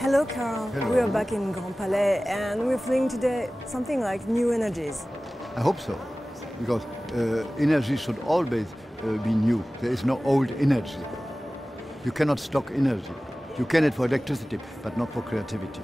Hello, Karl. Hello. We are back in Grand Palais and we're feeling today something like new energies. I hope so, because uh, energy should always uh, be new. There is no old energy. You cannot stock energy. You can it for electricity, but not for creativity.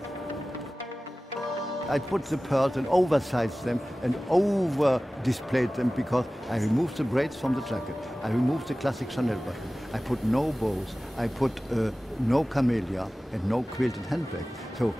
I put the pearls and oversized them and over displayed them because I removed the braids from the jacket. I removed the classic Chanel button. I put no bows. I put uh, no camellia and no quilted handbag. So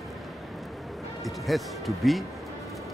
it has to be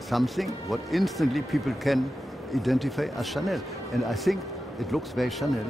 something what instantly people can identify as Chanel. And I think it looks very Chanel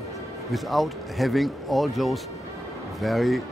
without having all those very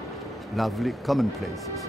lovely commonplaces.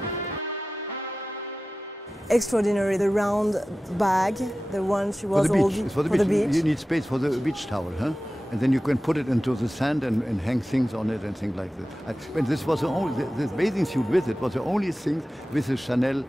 Extraordinary, the round bag, the one she For was the beach. holding It's for the beach. beach. You need space for the beach towel, huh? And then you can put it into the sand and, and hang things on it and things like that. I, and this was the only, this bathing suit with it was the only thing with the Chanel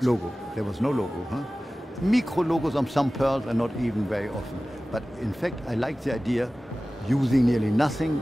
logo. There was no logo, huh? Micro logos on some pearls are not even very often. But in fact, I like the idea using nearly nothing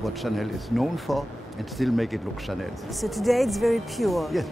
what Chanel is known for and still make it look Chanel. So today it's very pure. Yes,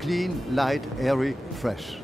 clean, light, airy, fresh.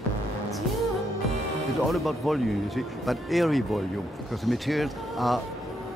It's all about volume, you see, but airy volume, because the materials are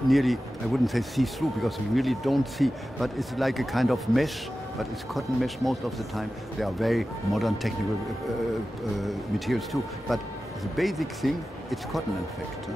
nearly, I wouldn't say see-through, because you really don't see, but it's like a kind of mesh, but it's cotton mesh most of the time. They are very modern technical uh, uh, materials too, but the basic thing, it's cotton in fact.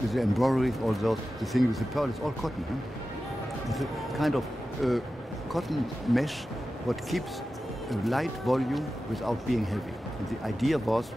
With the embroidery, all those, the thing with the pearl, it's all cotton. huh? It's a kind of uh, cotton mesh what keeps a light volume without being heavy. And the idea was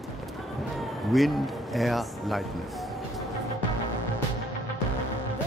wind, air, lightness.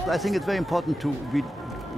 I think it's very important to be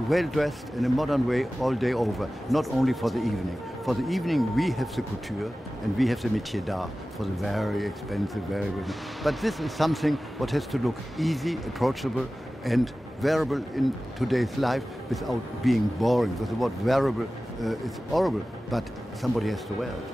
well dressed in a modern way all day over, not only for the evening. For the evening, we have the couture and we have the métier d'art for the very expensive, very. Good. But this is something what has to look easy, approachable, and wearable in today's life without being boring. Because the word wearable uh, is horrible, but somebody has to wear it.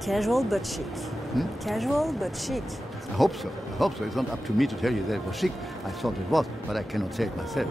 Casual but chic. Hmm? Casual but chic. I hope so. I hope so. It's not up to me to tell you that it was chic. I thought it was, but I cannot say it myself.